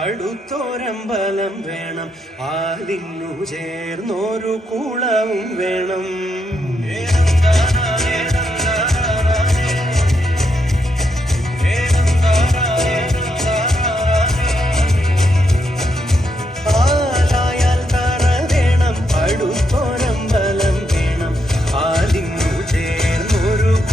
അടുത്തൊരമ്പലം വേണം. ആലിന്നു ചേർന്നൊരു കുളവും വേണം.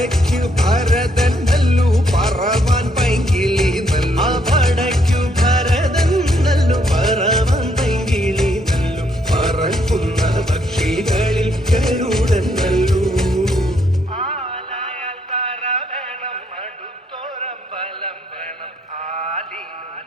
പടയ്ക്കു ഭരതൻ നല്ലു പറവാൻ പൈങ്കിളി നല്ലു ആ പടയ്ക്കു ഭരതൻ നല്ലു പറവാൻ പൈങ്കിളി നല്ലു പറക്കുന്ന പക്ഷികളിൽ കരുടൻ നല്ലു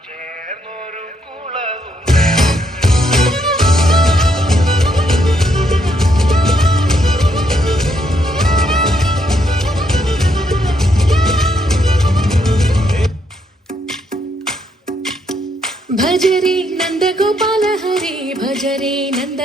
ചേർന്നൊരു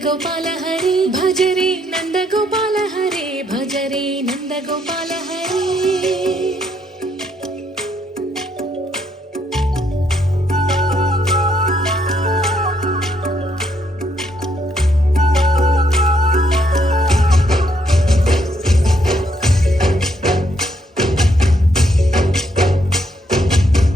గోపాల హరి భజరే నందగోపాల హరే భజరే నందగోపాల హరి